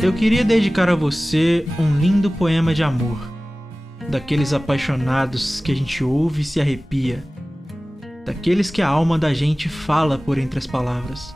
Eu queria dedicar a você um lindo poema de amor, daqueles apaixonados que a gente ouve e se arrepia, daqueles que a alma da gente fala por entre as palavras.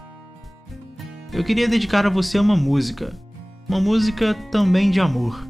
Eu queria dedicar a você uma música, uma música também de amor,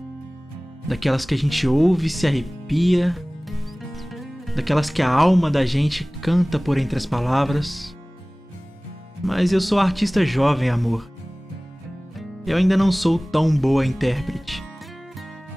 daquelas que a gente ouve e se arrepia, daquelas que a alma da gente canta por entre as palavras. Mas eu sou artista jovem, amor eu ainda não sou tão boa intérprete.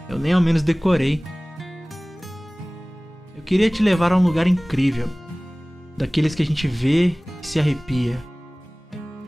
Eu nem ao menos decorei. Eu queria te levar a um lugar incrível, daqueles que a gente vê e se arrepia,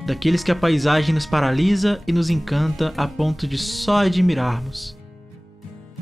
daqueles que a paisagem nos paralisa e nos encanta a ponto de só admirarmos.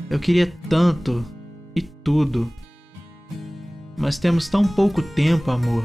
Eu queria tanto e tudo, mas temos tão pouco tempo, amor.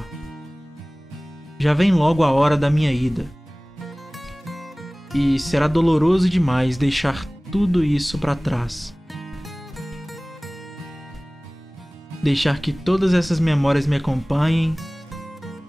Já vem logo a hora da minha ida e será doloroso demais deixar tudo isso para trás. Deixar que todas essas memórias me acompanhem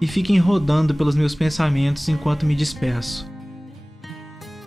e fiquem rodando pelos meus pensamentos enquanto me despeço.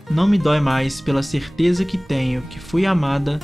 Não me dói mais pela certeza que tenho que fui amada,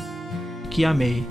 que amei.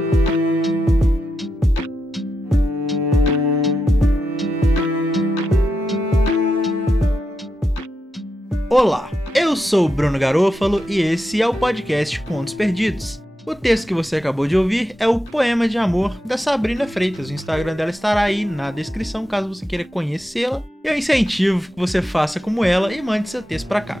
Olá, eu sou o Bruno Garofalo e esse é o podcast Contos Perdidos. O texto que você acabou de ouvir é o Poema de Amor da Sabrina Freitas. O Instagram dela estará aí na descrição caso você queira conhecê-la. Eu incentivo que você faça como ela e mande seu texto para cá.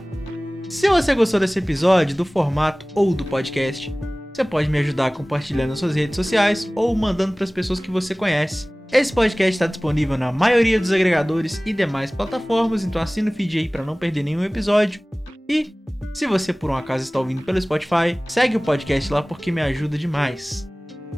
Se você gostou desse episódio, do formato ou do podcast, você pode me ajudar compartilhando nas suas redes sociais ou mandando para as pessoas que você conhece. Esse podcast está disponível na maioria dos agregadores e demais plataformas, então assina o feed aí para não perder nenhum episódio. E se você por um acaso está ouvindo pelo Spotify, segue o podcast lá porque me ajuda demais.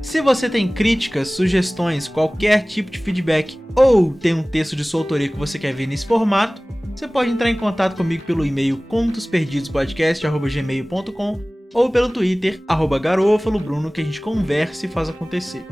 Se você tem críticas, sugestões, qualquer tipo de feedback ou tem um texto de sua autoria que você quer ver nesse formato, você pode entrar em contato comigo pelo e-mail contosperdidospodcast.gmail.com ou pelo Twitter, arroba garofalobruno, que a gente conversa e faz acontecer.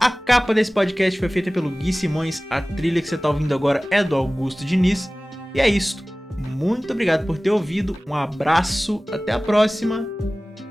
A capa desse podcast foi feita pelo Gui Simões, a trilha que você está ouvindo agora é do Augusto Diniz. E é isso. Muito obrigado por ter ouvido, um abraço, até a próxima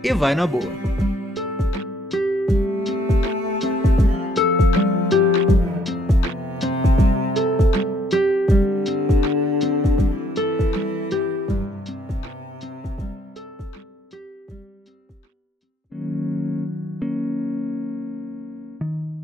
e vai na boa.